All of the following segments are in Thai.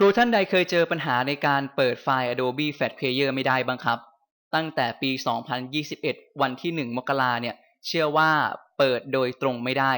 ครูท่านใดเคยเจอปัญหาในการเปิดไฟล์ Adobe Flash Player ไม่ได้บ้างครับ ตั้งแต่ปี 2021 วันที่ 1 มกราเนี่ย เชื่อว่าเปิดโดยตรงไม่ได้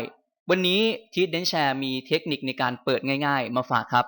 วันนี้ทีเดนแชร์มีเทคนิคในการเปิดง่ายๆ มาฝากครับ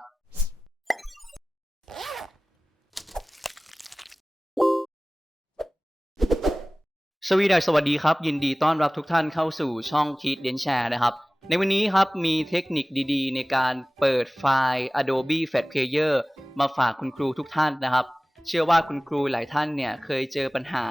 สวีดัสสวัสดีครับ ยินดีต้อนรับทุกท่านเข้าสู่ช่องทีเดนแชร์นะครับ ในวันนี้ครับมีเทคนิคดีๆ ในการเปิดไฟล์ Adobe Flash Player มาฝากคุณครูทุกท่านนะครับ เชื่อว่าคุณครูหลายท่านเนี่ยเคยเจอปัญหา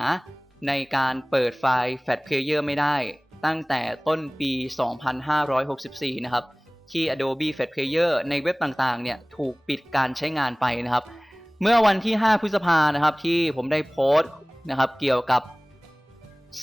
ในการเปิดไฟล์ Flash Player ไม่ได้ ตั้งแต่ต้นปี 2564 นะครับ ที่ Adobe Flash Player ในเว็บต่างๆ เนี่ยถูกปิดการใช้งานไปนะครับ เมื่อวันที่ 5 พฤษภานะครับที่ผมได้โพสต์นะครับเกี่ยวกับ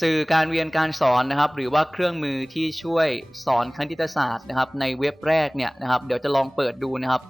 สื่อการเรียนการสอนนะครับ หรือว่าเครื่องมือที่ช่วยสอนคณิตศาสตร์นะครับ ในเว็บแรกเนี่ยนะครับ เดี๋ยวจะลองเปิดดูนะครับ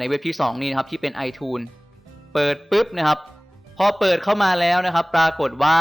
ในเว็บที่ 2 นี่นะครับที่เป็น iTunes เปิดปุ๊บนะครับ พอเปิดเข้ามาแล้วนะครับ ปรากฏว่า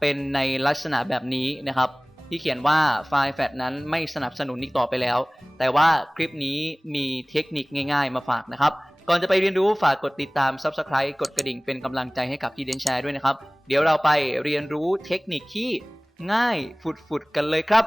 เป็นในลักษณะแบบนี้นะครับ ที่เขียนว่าไฟล์แฟลชนั้นไม่สนับสนุนอีกต่อไปแล้ว แต่ว่าคลิปนี้มีเทคนิคง่ายๆ มาฝากนะครับ ก่อนจะไปเรียนรู้ฝากกดติดตาม Subscribe กดกระดิ่งเป็นกำลังใจให้กับที่เดนแชร์ด้วยนะครับ เดี๋ยวเราไปเรียนรู้เทคนิคที่ง่ายฝุดๆกันเลยครับ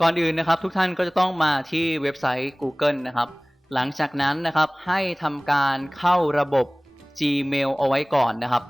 ก่อนอื่นนะครับทุกท่านก็จะต้องมาที่เว็บไซต์ Google นะครับ หลังจากนั้นนะครับให้ทำการเข้าระบบ Gmail เอาไว้ก่อนนะครับ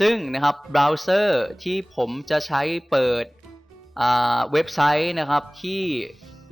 ซึ่งนะครับเบราว์เซอร์ที่ผมจะใช้เปิดอ่าเว็บไซต์นะครับที่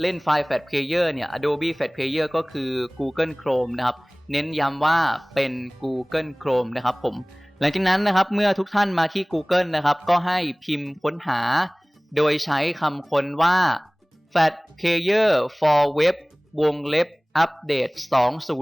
เล่นไฟล์ Flash Player เนี่ย Adobe Flash Player ก็คือ Google Chrome นะครับ เน้นย้ำว่าเป็น Google Chrome นะครับผม หลังจากนั้นนะครับเมื่อทุกท่านมาที่ Google นะครับ ก็ให้พิมพ์ค้นหา โดยใช้คำค้นว่า Flash Player for Web วงเล็บ Update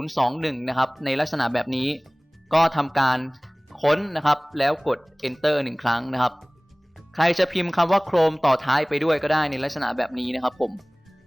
2021 นะครับ ในลักษณะแบบนี้ ก็ทำการค้นนะครับ แล้วกด Enter หนึ่งครั้งนะครับ ใครจะพิมพ์คำว่า Chrome ต่อท้ายไปด้วยก็ได้ในลักษณะแบบนี้นะครับผม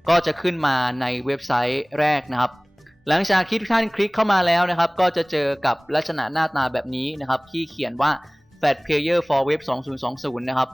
ก็จะขึ้นมาในเว็บไซต์แรกนะครับ หลังจากที่ทุกท่านคลิกเข้ามาแล้วนะครับ ก็จะเจอกับลักษณะหน้าตาแบบนี้นะครับ ที่เขียนว่า Flash Player for Web 2020 นะครับ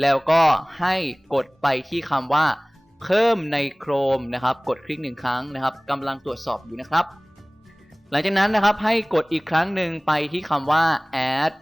แล้วก็ให้กดไปที่คำว่า เพิ่มใน Chrome นะครับ กดคลิกหนึ่งครั้งนะครับกำลังตรวจสอบอยู่นะครับ หลังจากนั้นนะครับให้กดอีกครั้งหนึ่งไปที่คำว่า add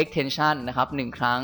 extension นะครับหนึ่งครั้ง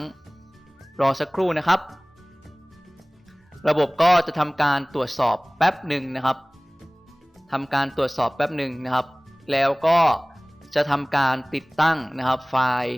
รอสักครู่นะครับ ระบบก็จะทำการตรวจสอบแป๊บหนึ่งนะครับ ทำการตรวจสอบแป๊บหนึ่งนะครับ แล้วก็จะทำการติดตั้งนะครับไฟล์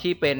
ที่เป็น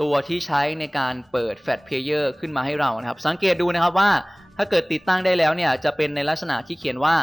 ตัวที่ใช้ในการเปิด Flash Player ขึ้นมาให้เรานะครับ สังเกตดูนะครับว่าถ้าเกิดติดตั้งได้แล้วเนี่ยจะเป็นในลักษณะที่เขียนว่า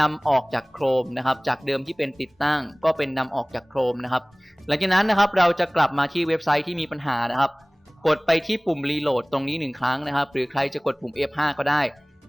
นำออกจากโครมนะครับจากเดิมที่เป็นติดตั้ง ก็เป็นนำออกจากโครมนะครับ หลังจากนั้นนะครับเราจะกลับมาที่เว็บไซต์ที่มีปัญหานะครับ กดไปที่ปุ่มรีโหลดตรงนี้หนึ่งครั้งนะครับ หรือใครจะกดปุ่ม F5 ก็ได้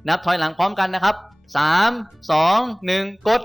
นับถอยหลังพร้อมกันนะครับ สามสองหนึ่งกด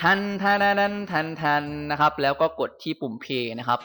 ทันทันทันทันทันนะครับ แล้วก็กดที่ปุ่ม Play นะครับ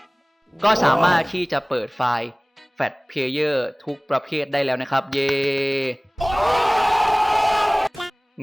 ก็สามารถที่จะเปิดไฟล์ Flash Player ทุกประเภทได้แล้วนะครับ เย้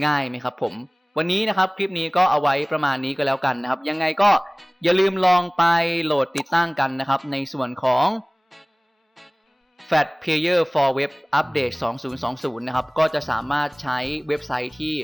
ง่ายไหมครับผมวันนี้นะครับคลิปนี้ก็เอาไว้ประมาณนี้ก็แล้วกันนะครับ ยังไงก็อย่าลืมลองไปโหลดติดตั้งกันนะครับ ในส่วนของ Flash Player for Web Update 2020 นะครับ ก็จะสามารถใช้เว็บไซต์ที่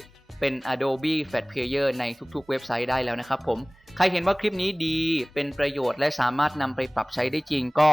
เป็น Adobe Flash Player ในทุกๆ เว็บไซต์ได้แล้วนะครับผม ใครเห็นว่าคลิปนี้ดีเป็นประโยชน์และสามารถนำไปปรับใช้ได้จริง ก็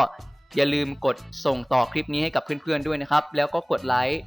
อย่าลืมกดส่งต่อคลิปนี้ให้กับเพื่อนๆด้วยนะครับ แล้วก็กดไลค์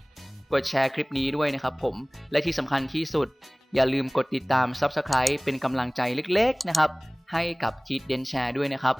กดแชร์คลิปนี้ด้วยนะครับผม และที่สำคัญที่สุด อย่าลืมกดติดตาม Subscribe เป็นกำลังใจเล็กๆนะครับ ให้กับทีเดนแชร์ด้วยนะครับ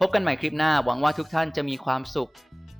พบกันใหม่คลิปหน้าหวังว่าทุกท่านจะมีความสุข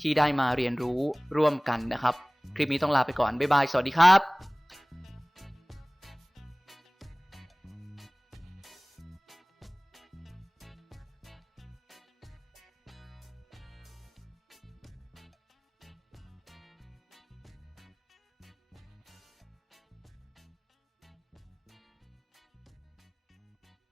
ที่ได้มาเรียนรู้ร่วมกันนะครับ คลิปนี้ต้องลาไปก่อน บ๊ายบาย สวัสดีครับ